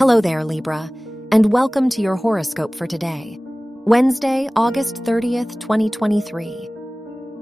Hello there, Libra, and welcome to your horoscope for today, Wednesday, August 30th, 2023.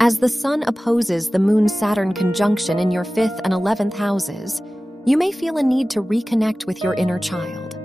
As the Sun opposes the Moon Saturn conjunction in your 5th and 11th houses, you may feel a need to reconnect with your inner child.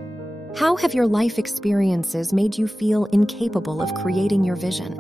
How have your life experiences made you feel incapable of creating your vision?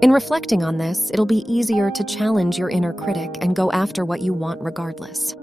In reflecting on this, it'll be easier to challenge your inner critic and go after what you want regardless.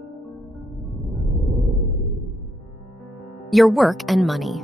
Your work and money.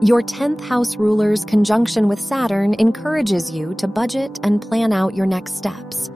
Your 10th house ruler's conjunction with Saturn encourages you to budget and plan out your next steps.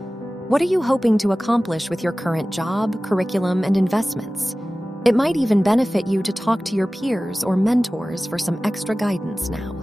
What are you hoping to accomplish with your current job, curriculum, and investments? It might even benefit you to talk to your peers or mentors for some extra guidance now.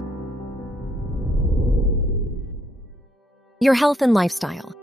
Your health and lifestyle.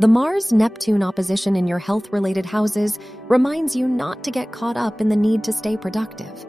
The Mars Neptune opposition in your health related houses reminds you not to get caught up in the need to stay productive.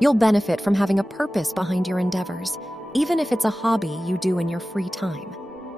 You'll benefit from having a purpose behind your endeavors, even if it's a hobby you do in your free time.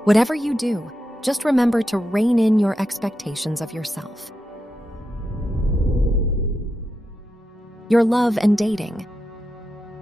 Whatever you do, just remember to rein in your expectations of yourself. Your love and dating.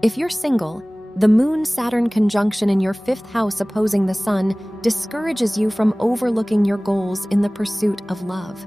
If you're single, the Moon Saturn conjunction in your fifth house opposing the Sun discourages you from overlooking your goals in the pursuit of love.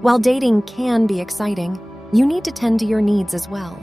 While dating can be exciting, you need to tend to your needs as well.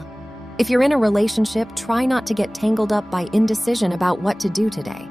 If you're in a relationship, try not to get tangled up by indecision about what to do today.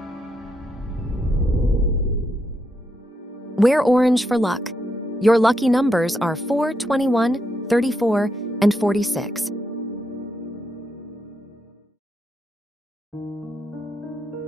Wear orange for luck. Your lucky numbers are 4, 21, 34, and 46.